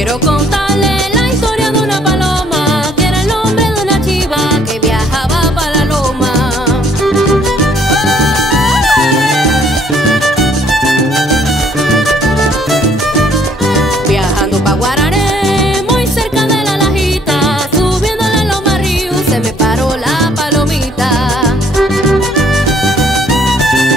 Quero contar.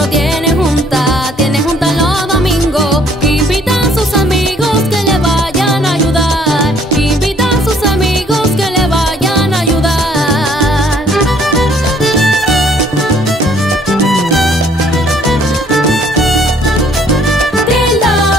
No tiene junta, tiene junta los domingos. Invita a sus amigos que le vayan a ayudar. Invita a sus amigos que le vayan a ayudar.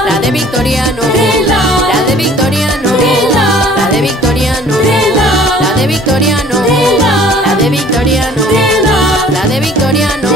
La de Victoriano, la de Victoriano, la de Victoriano, la de Victoriano, la de Victoriano, la de Victoriano.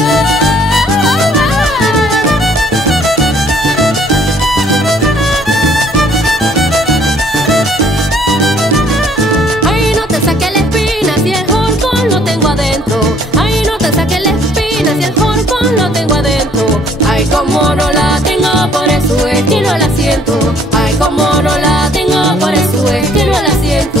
Lo tengo adentro. Ay, como no la tengo, por eso es que no la siento. Ay, como no la tengo, por eso es que no la siento.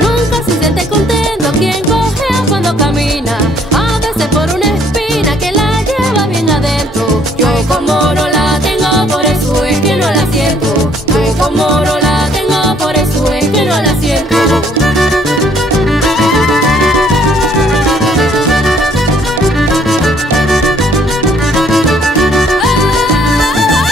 Nunca se siente contento quien cojea cuando camina. A veces por una espina que la lleva bien adentro. Yo como no la tengo, por eso es que no la siento. Yo como no